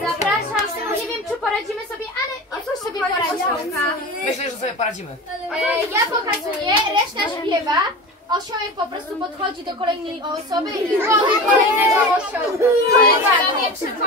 Zapraszam, nie wiem czy poradzimy sobie, ale jakoś sobie poradzimy. Myślę, że sobie poradzimy. E, ja pokazuję, reszta śpiewa. Osiołek po prostu podchodzi do kolejnej osoby i łowi kolejnego osiołka.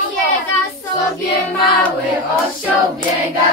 Biega sobie mały osioł, biega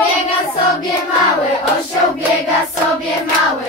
Biega sobie mały osioł, biega sobie mały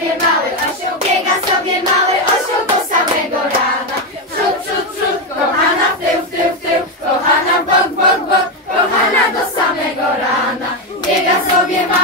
sobie mały osioł, biega sobie mały osioł do samego rana. Przód, przód, przód, kochana w tył, w tył, w tył, kochana w bok, bok, bok, kochana do samego rana. Biega sobie mały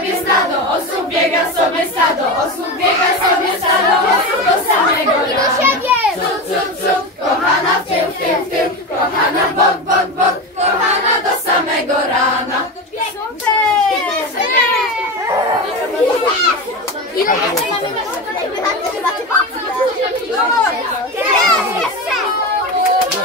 sobie stado osób, biega sobie stado osób, biega sobie stado osób do samego rana. Przód, przód, przód, kochana w tył, w tył, w tył, kochana bok, bok, bok, kochana do samego rana. Ile jeszcze mamy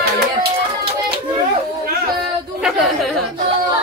Fajnie.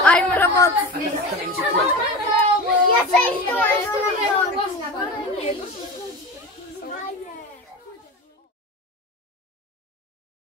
I'm robot.